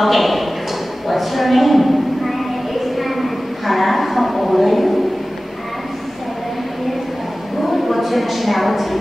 Okay. What's your name? My name is Hannah. Hannah. How old are you? I'm seven years old. Good. What's your nationality?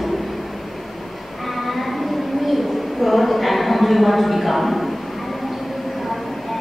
I'm Louise. Good. And who do you want to become? I want to become a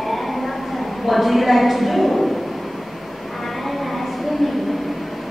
doctor. What do you like to do? I like swimming.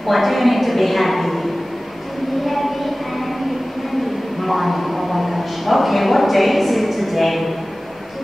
What do you need to be happy? To be happy and money. Money. Oh my gosh. Okay. What day is it today?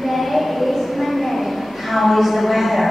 Today is Monday. How is the weather?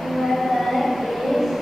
The weather is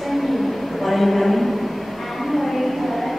sunny. What are you doing? I'm wearing a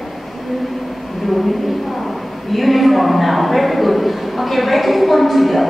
blue uniform. uniform now. Very good. Okay. Where do you want to go?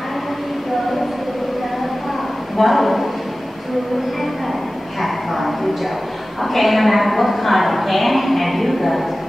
I will go to the park Wow. to have fun. Have fun. Good job. Okay, Hannah. What kind of pen have you got?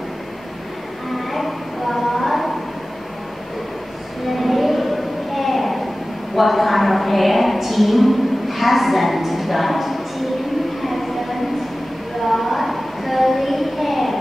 What kind of hair team hasn't got? Team hasn't got curly hair.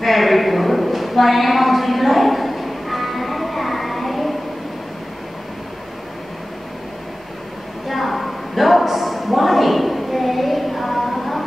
Very good. What animal do you like? I like dog. Dogs. Why? They are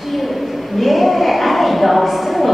cute. Yeah, I like dogs too.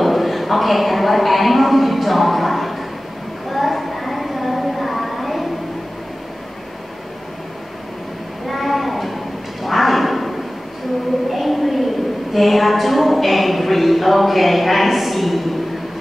Okay, and what animal you don't like? But I don't like lion. Why? Too angry. They are too angry. Okay, I see.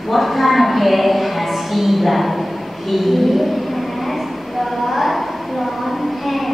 What kind of hair has he got? He He. has got blonde hair.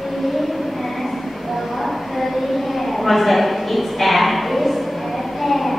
He has got curly hair. What's that? It's a. Is a pear.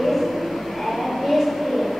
Is a biscuit.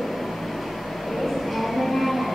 Is a banana.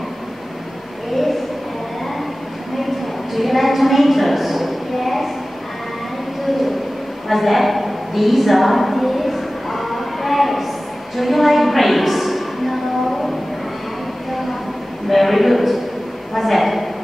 Is a tomato. Do you like tomatoes? Yes, I do. What's that? These are. These are grapes. Do you like grapes? No, I don't. Very good. What's that?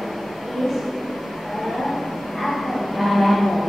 Is a apple. An apple.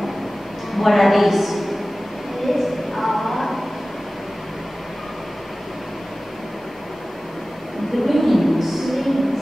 What are these? These are Greens. greens.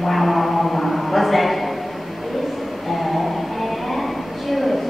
Wow, wow, wow, wow. What's that? Is Uh, a juice.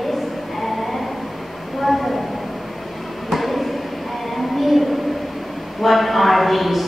Is a water. Is a milk. what are these?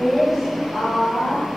These are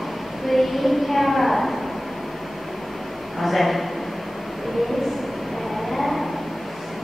green carrot. That? Is a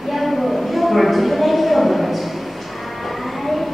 yogurt. Yogurt. Do you like yogurt? I like.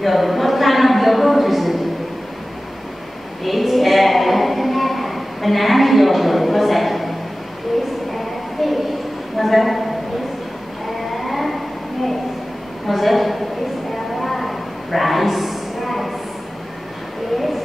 Yogurt. What kind of yogurt is it? It's a banana. banana yogurt. What's that? Is a fish. What's that? Is a meat. What's that? Is a rice. Rice. Rice. Is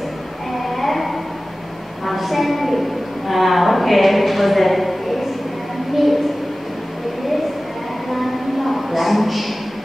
a sandwich. Ah, okay. What's that? Is a meat. Is a lunch box. Lunch.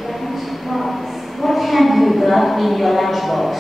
Lunch box. What have you got in your lunchbox?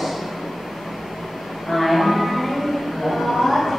I I got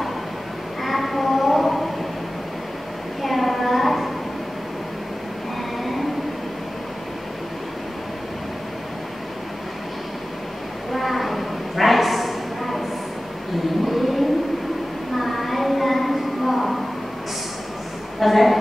apple, carrot, and rice. rice Rice. in. In my lunch box What's that?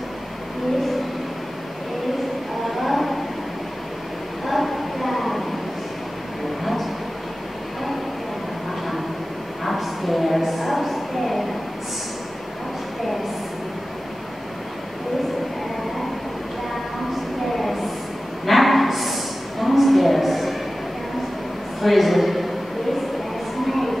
What is it? Is a snake.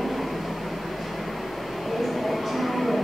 This is a tiger.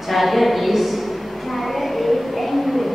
Tiger is Tiger is angry.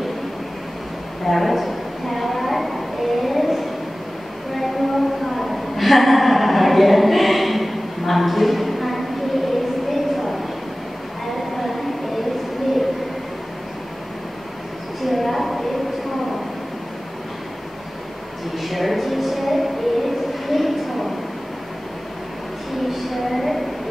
parrot. Parrot is rainbow color. yeah. Monkey. Monkey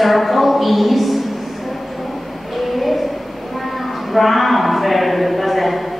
circle is? Round. Round. Very good. What's that?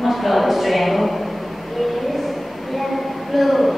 What color is triangle? Is blue.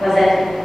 What's that?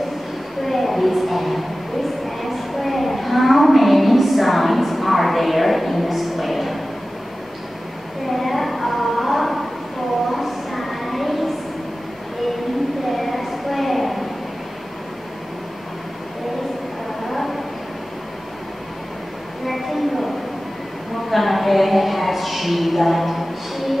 where has she gone? She